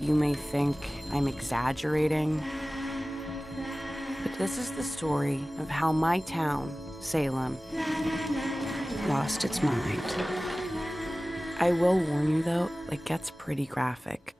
you may think I'm exaggerating, but this is the story of how my town, Salem, lost its mind. I will warn you though, it gets pretty graphic.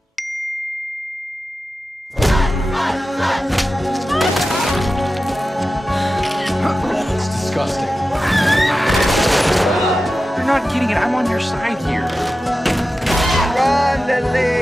It's disgusting. You're not getting it. I'm on your side here. Run, Lily!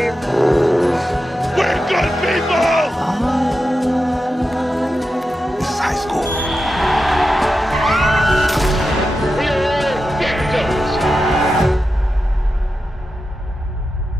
High school.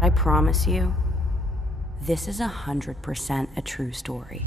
I promise you, this is 100% a true story.